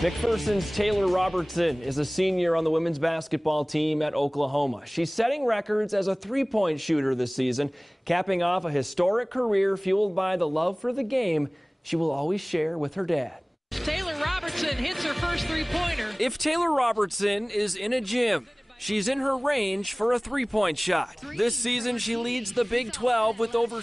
McPherson's Taylor Robertson is a senior on the women's basketball team at Oklahoma. She's setting records as a three-point shooter this season, capping off a historic career fueled by the love for the game she will always share with her dad. Taylor Robertson hits her first three-pointer. If Taylor Robertson is in a gym, She's in her range for a three point shot. This season, she leads the Big 12 with over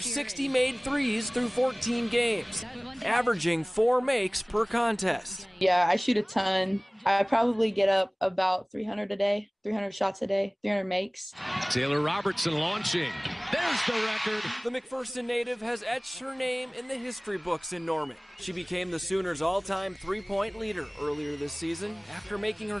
60 made threes through 14 games, averaging four makes per contest. Yeah, I shoot a ton. I probably get up about 300 a day, 300 shots a day, 300 makes. Taylor Robertson launching. There's the record. The McPherson native has etched her name in the history books in Norman. She became the Sooners' all time three point leader earlier this season after making her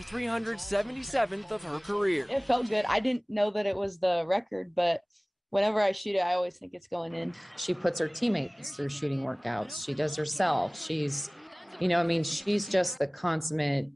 377th of her career. It felt good. I didn't know that it was the record, but whenever I shoot it, I always think it's going in. She puts her teammates through shooting workouts. She does herself. She's, you know, I mean, she's just the consummate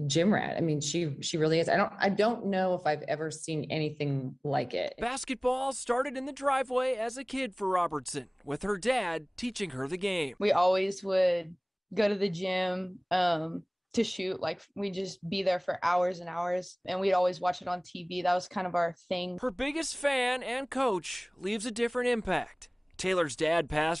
gym rat. I mean, she she really is. I don't I don't know if I've ever seen anything like it. Basketball started in the driveway as a kid for Robertson, with her dad teaching her the game. We always would go to the gym um, to shoot. Like we just be there for hours and hours, and we'd always watch it on TV. That was kind of our thing. Her biggest fan and coach leaves a different impact. Taylor's dad passed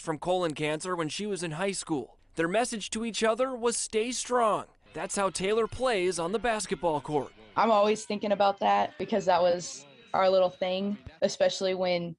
from colon cancer when she was in high school. Their message to each other was stay strong that's how Taylor plays on the basketball court. I'm always thinking about that because that was our little thing, especially when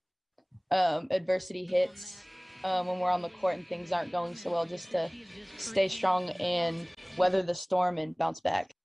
um, adversity hits, um, when we're on the court and things aren't going so well, just to stay strong and weather the storm and bounce back.